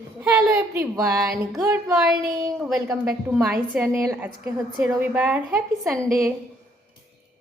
Hello everyone good morning welcome back to my channel আজকে হচ্ছে রবিবার হ্যাপি সানডে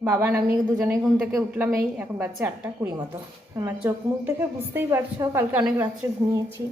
বাবা আমি দুজনে ঘুম থেকে উঠলাম এই এখন বাচ্চা আটটা কুড়ি মতো। আমার চোখ মুখ দেখে বুঝতেই পারছ কালকে অনেক রাত্রে ঘুমিয়েছি।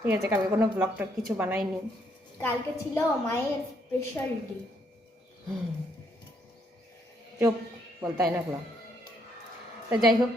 ঠিক আছে কালকে কোনো ব্লগটা কিছু বানাইনি। কালকে ছিল মায়ের স্পেশাল ডে চোখ বলতে না ব্লগ তো যাই হোক।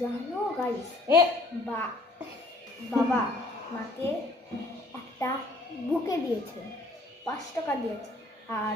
জানো গাইস এ! বা বাবা মাকে একটা বুকে দিয়েছে পাঁচ টাকা দিয়েছে আর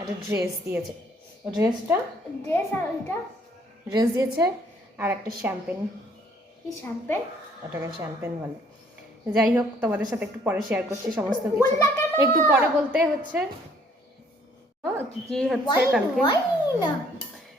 একটা ড্রেস দিয়েছে। ড্রেসটা ড্রেস আর ওইটা? ড্রেস দিয়েছে আর একটা শ্যাম্পেন কি শ্যাম্পেন ওটাকে শ্যাম্পেন বলে। যাই হোক তোমাদের সাথে একটু পরে শেয়ার করছি সমস্ত কিছু। একটু পরে বলতে হচ্ছে ও, কি কি হচ্ছে কালকে?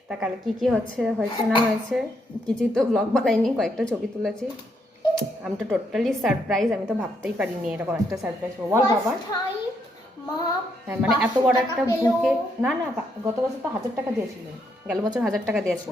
তা কাল কি কি হচ্ছে হয়েছে না হয়েছে কিছুই তো ব্লগ বানাইনি কয়েকটা ছবি তুলেছি। আমি তো টোটালি সারপ্রাইজ আমি তো ভাবতেই পারিনি এরকম একটা সারপ্রাইজ বল বাবা। হ্যাঁ মানে এত 500 বড় একটা বুকে না না গত বছর তো হাজার টাকা দিয়েছিল। গেল বছর হাজার টাকা দিয়েছিল।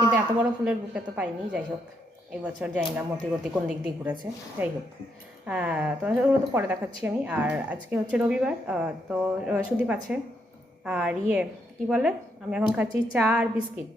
কিন্তু এত বড় ফুলের বুকে তো পাইনি যাই হোক। এবছর বছর যাই না মতি গতি কোন দিক দিয়ে ঘুরেছে যাই হোক। তোমার সাথে ওগুলো তো পরে দেখাচ্ছি আমি। আর আজকে হচ্ছে রবিবার তো সুদীপ আছে। আর ইয়ে কি বলে? আমি এখন খাচ্ছি চা আর বিস্কিট।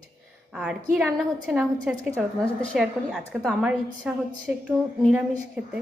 আর কি রান্না হচ্ছে না হচ্ছে আজকে চলো তোমার সাথে শেয়ার করি। আজকে তো আমার ইচ্ছা হচ্ছে একটু নিরামিষ খেতে।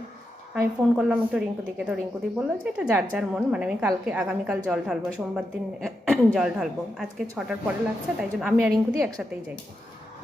আমি ফোন করলাম একটু রিঙ্কুদিকে তো রিঙ্কুদি বলল যে এটা যার যার মন মানে আমি কালকে আগামীকাল জল ঢালবো সোমবার দিন জল ঢালবো। আজকে ছটার পরে লাগছে তাই জন্য আমি আর রিঙ্কুদি একসাথেই যাই।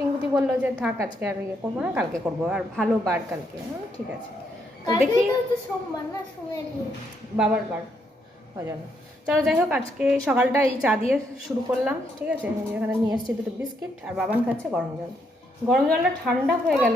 রিঙ্কুদি বলল যে থাক আজকে আর ইয়ে করব না কালকে করব আর ভালো বার কালকে হ্যাঁ ঠিক আছে। তো দেখি সোমবার না সোমের বাবার বার। ওই জন্য। চলো যাই হোক আজকে সকালটা এই চা দিয়ে শুরু করলাম ঠিক আছে? এখানে নিয়ে এসেছি দুটো বিস্কিট আর বাবান খাচ্ছে গরম জল। গরম জলটা ঠান্ডা হয়ে গেল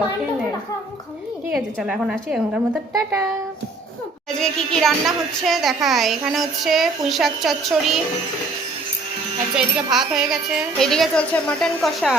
ঠিক আছে চলো এখন আসি এখনকার মতো টাটা। আজকে কি কি রান্না হচ্ছে? দেখায় এখানে হচ্ছে পুঁই শাক চচ্চড়ি আচ্ছা এদিকে ভাত হয়ে গেছে। এদিকে চলছে মাটন কষা।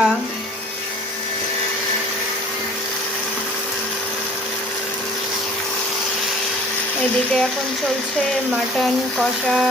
এদিকে এখন চলছে মাটন কষা।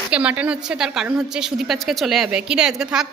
আজকে মাটন হচ্ছে তার কারণ হচ্ছে সুদীপ আজকে চলে যাবে। কিরে আজকে থাক।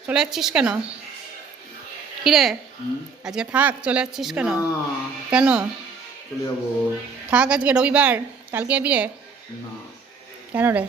চলে যাচ্ছিস কেন? কিরে আজকে থাক চলে যাচ্ছিস কেন? কেন? থাক আজকে রবিবার। কালকে যাবি রে? কেন রে?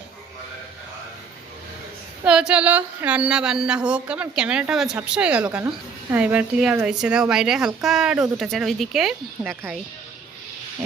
তো চলো রান্না বান্না হোক। আমার ক্যামেরাটা আবার ঝাপসা হয়ে গেল কেন? হ্যাঁ এবার ক্লিয়ার হয়েছে। দেখো বাইরে হালকা রোদ উঠেছে আর ওইদিকে দেখাই।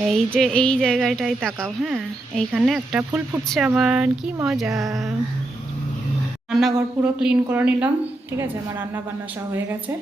এই যে এই জায়গাটাই তাকাও হ্যাঁ? এইখানে একটা ফুল ফুটছে আমার কি মজা। রান্নাঘর পুরো ক্লিন করে নিলাম ঠিক আছে? আমার রান্না বান্না সব হয়ে গেছে।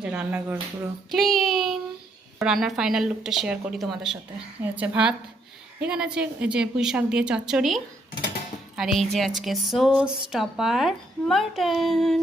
যে রান্নাঘর পুরো ক্লিন রান্নার ফাইনাল লুকটা শেয়ার করি তোমাদের সাথে। এই হচ্ছে ভাত এখানে আছে এই যে পুঁই শাক দিয়ে চচ্চড়ি আর এই যে আজকে সোস টপার মাটন।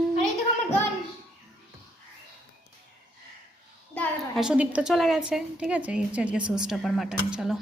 আরে সুদীপ তো চলে গেছে ঠিক আছে? এই হচ্ছে আজকে সোস টপার মাটন চলো।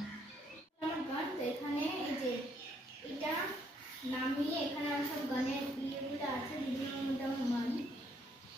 আমার গান তো এখানে এই যে এটা নামিয়ে এখানে আমার সব গানের ইয়েগুলো আছে বিভিন্ন মধ্যে আমার মান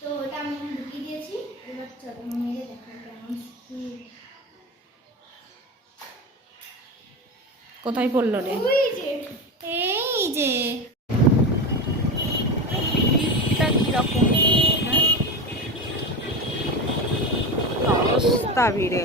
তো ওটা আমি এখানে ঢুকিয়ে দিয়েছি। এবার চলো মেরে দেখা কেমন কোথায় পড়ল রে? ওই যে এই যে। হ্যাঁ? অবস্থা ভিড়ে।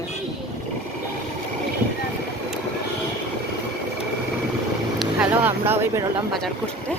হ্যালো আমরা ওই বেরোলাম বাজার করতে।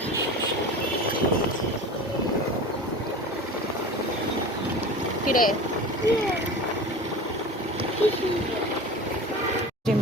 কিরে?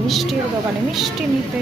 মিষ্টির দোকানে মিষ্টি নিতে।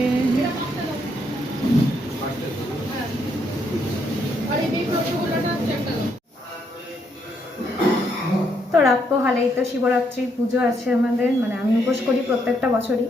তো রাত পোহালেই তো শিবরাত্রি পুজো আছে আমাদের মানে আমি উপোস করি প্রত্যেকটা বছরই।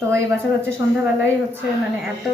তো এই বছর হচ্ছে সন্ধ্যাবেলায় হচ্ছে মানে এত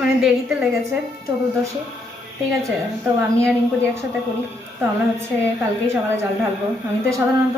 মানে দেরিতে লেগেছে চতুর্দশী। ঠিক আছে, তো আমি আর রিঙ্কুদি একসাথে করি। তো আমরা হচ্ছে কালকেই সকালে জল ঢালবো। আমি তো সাধারণত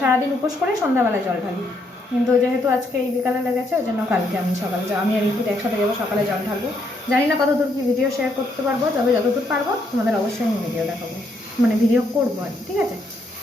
সারাদিন উপোস করে সন্ধ্যাবেলায় জল ঢালি। কিন্তু যেহেতু আজকে এই বিকালে লেগেছে ওই জন্য কালকে আমি সকালে যা- আমি আর রিঙ্কুদি একসাথে যাব সকালে জল ঢালবো। জানি না কতদূর কি ভিডিও শেয়ার করতে পারব তবে যতদূর পারব তোমাদের অবশ্যই আমি ভিডিও দেখাবো। মানে ভিডিও করব আর ঠিক আছে?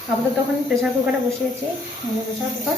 আপাতত ওখানে প্রেশার কুকারে বসিয়েছি। প্রেশার কুকার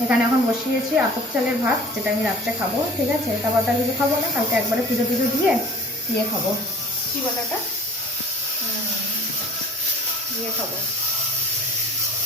এখানে এখন বসিয়েছি আপক চালের ভাত যেটা আমি রাত্রে খাব ঠিক আছে? তারপর তার কিছু খাব না কালকে একবারে পুজো টুজো দিয়ে দিয়ে খাব। কী বলে ওটা ইয়ে খাব।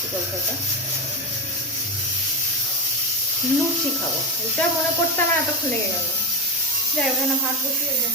কি বলতো এটা লুচি খাব। এটা মনে করতে আমার এত খুলে গেল। যাই ওখানে ভাত বসিয়ে দে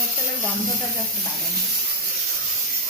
হোটেলের গন্ধটা জাস্ট দারুণ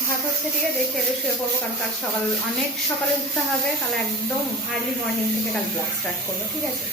ভাত হচ্ছে ঠিক আছে খেলে শুয়ে পড়ব, কারণ কাল সকাল অনেক সকালে উঠতে হবে কাল একদম আর্লি মর্নিং থেকে কাল ব্লগ স্টার্ট করব, ঠিক আছে?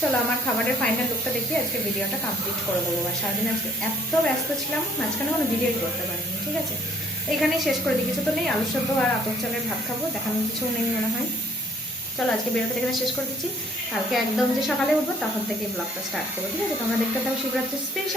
চলো, আমার খাবারের ফাইনাল লুকটা দেখি, আজকে ভিডিওটা কমপ্লিট করে দেবো আর সারাদিন আজকে এত ব্যস্ত ছিলাম, মাঝখানে কোনো ভিডিও করতে পারিনি, ঠিক আছে? এখানেই শেষ করে দিই কিছু তো নেই আলু সেদ্ধ আর আতর চালের ভাত খাব, দেখানোর কিছু নেই মনে হয়। চলো, আজকে বেরোতে এখানে শেষ করে দিচ্ছি। কালকে একদম যে সকালে উঠবো, তখন থেকে ব্লগটা স্টার্ট করব, ঠিক আছে? তোমরা দেখতে পাবো শিবরাত্রি স্পেশাল